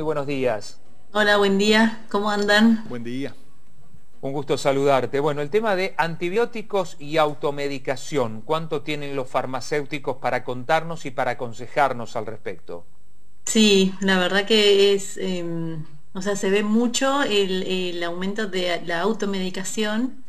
Muy buenos días. Hola, buen día. ¿Cómo andan? Buen día. Un gusto saludarte. Bueno, el tema de antibióticos y automedicación, ¿cuánto tienen los farmacéuticos para contarnos y para aconsejarnos al respecto? Sí, la verdad que es, em, o sea, se ve mucho el, aumento de la automedicación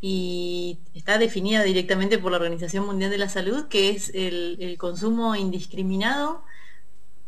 y está definida directamente por la Organización Mundial de la Salud, que es el consumo indiscriminado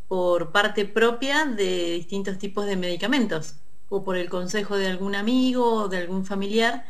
por parte propia de distintos tipos de medicamentos o por el consejo de algún amigo o de algún familiar.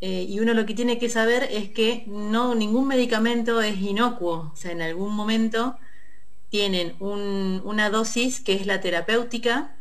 Eh, y uno lo que tiene que saber es que no ningún medicamento es inocuo. O sea, en algún momento tienen una dosis que es la terapéutica,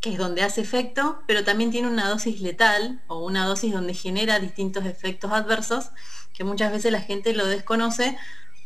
que es donde hace efecto, pero también tiene una dosis letal o una dosis donde genera distintos efectos adversos que muchas veces la gente lo desconoce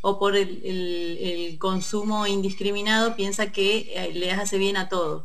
o por el, consumo indiscriminado piensa que eh, le hace bien a todo.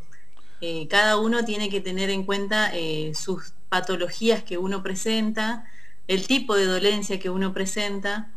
Eh, cada uno tiene que tener en cuenta eh, sus patologías que uno presenta, el tipo de dolencia que uno presenta,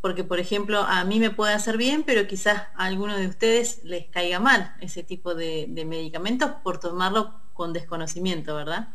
porque por ejemplo a mí me puede hacer bien, pero quizás a alguno de ustedes les caiga mal ese tipo de, medicamentos por tomarlo con desconocimiento, ¿verdad?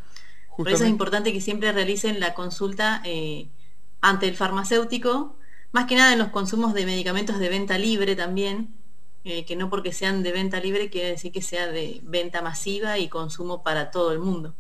Por eso es importante que siempre realicen la consulta ante el farmacéutico, más que nada en los consumos de medicamentos de venta libre también, eh, que no porque sean de venta libre quiere decir que sea de venta masiva y consumo para todo el mundo.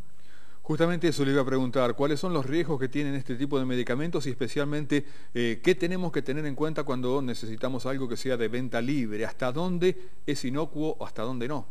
Justamente eso le iba a preguntar, ¿cuáles son los riesgos que tienen este tipo de medicamentos y especialmente eh, qué tenemos que tener en cuenta cuando necesitamos algo que sea de venta libre? ¿Hasta dónde es inocuo o hasta dónde no?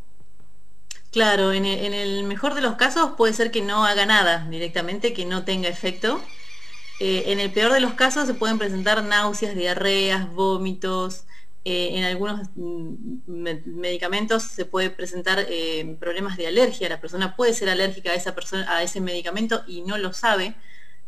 Claro, en el mejor de los casos puede ser que no haga nada directamente, que no tenga efecto, eh, en el peor de los casos se pueden presentar náuseas, diarreas, vómitos. Eh, en algunos mm, medicamentos se puede presentar eh, problemas de alergia. La persona puede ser alérgica a, esa persona, a ese medicamento y no lo sabe.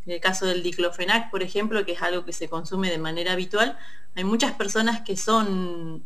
En el caso del diclofenac, por ejemplo, que es algo que se consume de manera habitual, hay muchas personas que son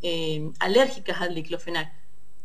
alérgicas al diclofenac,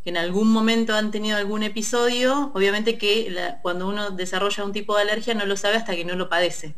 que en algún momento han tenido algún episodio, obviamente que cuando uno desarrolla un tipo de alergia no lo sabe hasta que no lo padece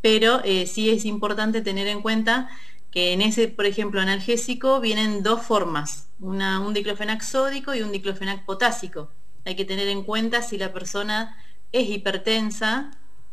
pero eh, sí es importante tener en cuenta que en ese, por ejemplo, analgésico vienen dos formas, un diclofenac sódico y un diclofenac potásico. Hay que tener en cuenta si la persona es hipertensa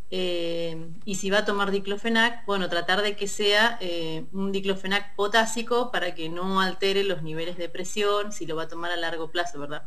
eh, y si va a tomar diclofenac, bueno, tratar de que sea eh, un diclofenac potásico para que no altere los niveles de presión, si lo va a tomar a largo plazo, ¿verdad?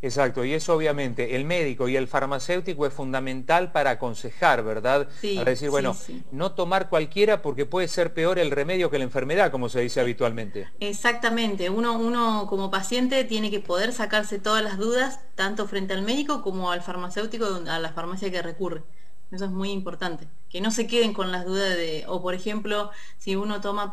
Exacto, y eso obviamente el médico y el farmacéutico es fundamental para aconsejar, ¿verdad? para decir, bueno, no tomar cualquiera porque puede ser peor el remedio que la enfermedad, como se dice habitualmente. Exactamente, uno, uno como paciente tiene que poder sacarse todas las dudas, tanto frente al médico como al farmacéutico, a la farmacia que recurre. Eso es muy importante. Que no se queden con las dudas de, o por ejemplo, si uno toma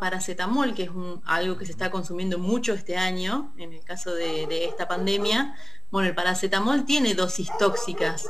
paracetamol, que es algo que se está consumiendo mucho este año, en el caso de, esta pandemia, bueno, el paracetamol tiene dosis tóxicas,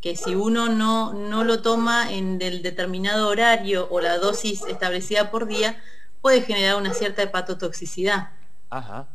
que si uno no, no lo toma en el determinado horario o la dosis establecida por día, puede generar una cierta hepatotoxicidad. Ajá.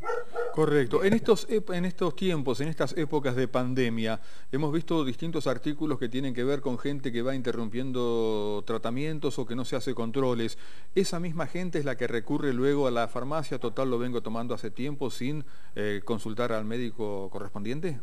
Correcto. En estos, en estos tiempos, en estas épocas de pandemia, hemos visto distintos artículos que tienen que ver con gente que va interrumpiendo tratamientos o que no se hace controles. ¿Esa misma gente es la que recurre luego a la farmacia? Total, lo vengo tomando hace tiempo sin eh, consultar al médico correspondiente.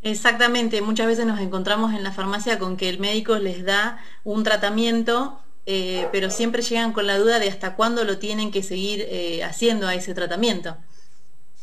Exactamente, muchas veces nos encontramos en la farmacia con que el médico les da un tratamiento eh, pero siempre llegan con la duda de hasta cuándo lo tienen que seguir eh, haciendo a ese tratamiento.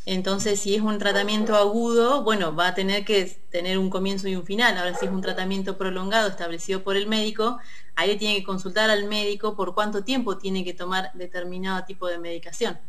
Entonces, si es un tratamiento agudo, bueno, va a tener que tener un comienzo y un final. Ahora, si es un tratamiento prolongado establecido por el médico, ahí tiene que consultar al médico por cuánto tiempo tiene que tomar determinado tipo de medicación.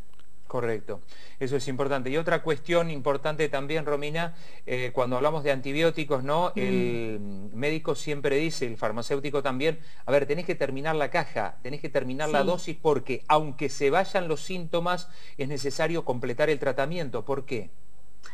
Correcto, eso es importante. Y otra cuestión importante también, Romina, eh, cuando hablamos de antibióticos, ¿no? Mm. El médico siempre dice, el farmacéutico también, a ver, tenés que terminar la caja, tenés que terminar la dosis porque aunque se vayan los síntomas, es necesario completar el tratamiento. ¿Por qué?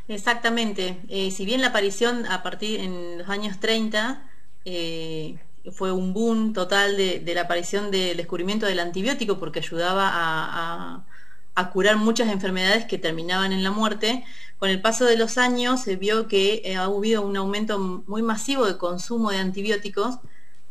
Exactamente. Eh, si bien la aparición a partir en los años 30 eh, fue un boom total de, la aparición del descubrimiento del antibiótico porque ayudaba a a curar muchas enfermedades que terminaban en la muerte. Con el paso de los años se vio que eh, ha habido un aumento muy masivo de consumo de antibióticos,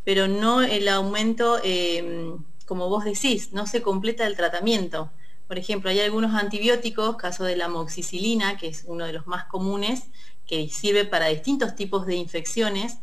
pero no el aumento, em, como vos decís, no se completa el tratamiento. Por ejemplo, hay algunos antibióticos, caso de la amoxicilina, que es uno de los más comunes, que sirve para distintos tipos de infecciones.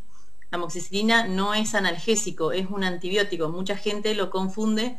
La amoxicilina no es analgésico, es un antibiótico. Mucha gente lo confunde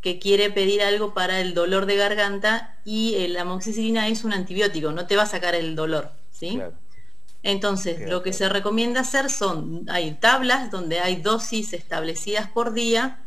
que quiere pedir algo para el dolor de garganta y la amoxicilina es un antibiótico, no te va a sacar el dolor, ¿sí? Entonces, lo que se recomienda hacer son, hay tablas donde hay dosis establecidas por día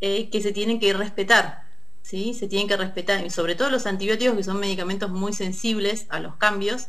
eh, que se tienen que respetar, ¿sí? Se tienen que respetar, y sobre todo los antibióticos que son medicamentos muy sensibles a los cambios,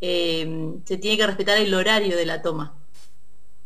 eh, se tiene que respetar el horario de la toma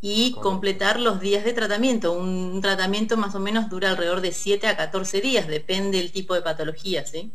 y completar los días de tratamiento. Un tratamiento más o menos dura alrededor de 7 a 14 días, depende del tipo de patología, ¿sí?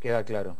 Queda claro.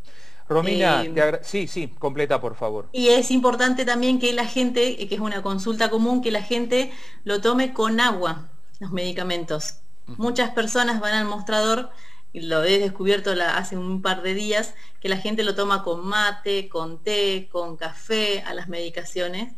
Romina, eh, sí, sí, completa por favor. Y es importante también que la gente, que es una consulta común, que la gente lo tome con agua, los medicamentos. Muchas personas van al mostrador, y lo he descubierto hace un par de días, que la gente lo toma con mate, con té, con café, a las medicaciones.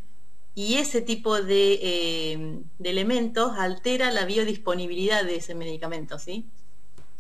Y ese tipo de, eh, elementos altera la biodisponibilidad de ese medicamento, ¿sí?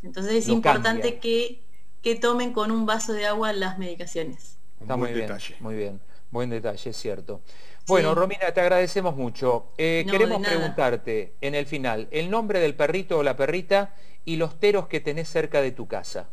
Entonces es importante que que tomen con un vaso de agua las medicaciones. Está muy bien, muy bien. Buen detalle, es cierto. Bueno, Romina, te agradecemos mucho. Eh, queremos preguntarte en el final el nombre del perrito o la perrita y los teros que tenés cerca de tu casa.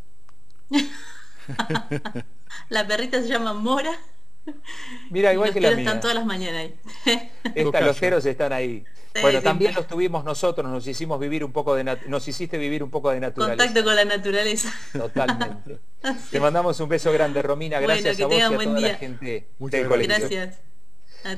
la perrita se llama Mora. Mira, igual que la mía. están todas las mañanas ahí. los teros están ahí bueno, también los tuvimos nosotros, nos hicimos vivir un poco de nos hiciste vivir un poco de naturaleza. Contacto con la naturaleza. Totalmente. Te mandamos un beso grande, Romina. Gracias a vos y a toda la gente del colegio. Gracias.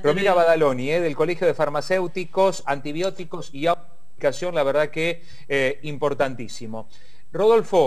Romina Badaloni, eh, del Colegio de Farmacéuticos, Antibióticos y Aplicación, la verdad que eh, importantísimo. Rodolfo.